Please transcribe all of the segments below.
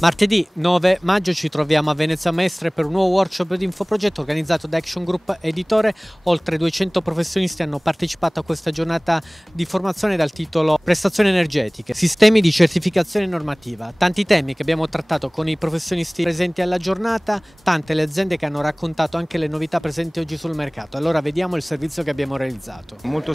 Martedì 9 maggio ci troviamo a Venezia Mestre per un nuovo workshop di infoprogetto organizzato da Action Group Editore. Oltre 200 professionisti hanno partecipato a questa giornata di formazione dal titolo Prestazioni energetiche, sistemi di certificazione normativa. Tanti temi che abbiamo trattato con i professionisti presenti alla giornata, tante le aziende che hanno raccontato anche le novità presenti oggi sul mercato. Allora vediamo il servizio che abbiamo realizzato. Molto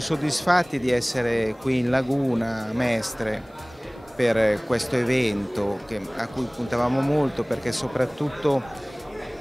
soddisfatti di essere qui in Laguna Mestre per questo evento che, a cui puntavamo molto perché soprattutto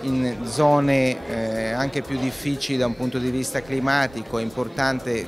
in zone eh, anche più difficili da un punto di vista climatico è importante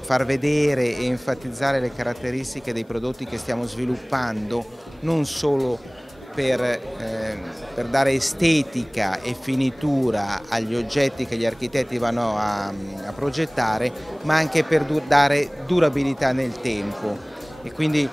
far vedere e enfatizzare le caratteristiche dei prodotti che stiamo sviluppando non solo per, eh, per, dare estetica e finitura agli oggetti che gli architetti vanno a, a progettare ma anche per dare durabilità nel tempo. E quindi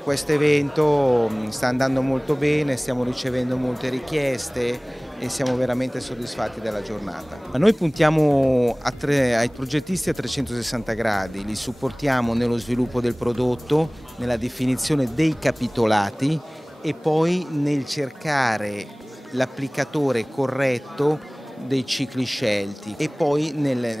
questo evento mm, sta andando molto bene, stiamo ricevendo molte richieste e siamo veramente soddisfatti della giornata. Noi puntiamo tre, ai progettisti a 360 gradi, li supportiamo nello sviluppo del prodotto, nella definizione dei capitolati e poi nel cercare l'applicatore corretto dei cicli scelti e poi nel,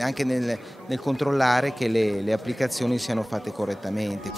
anche nel, nel, controllare che le, le applicazioni siano fatte correttamente.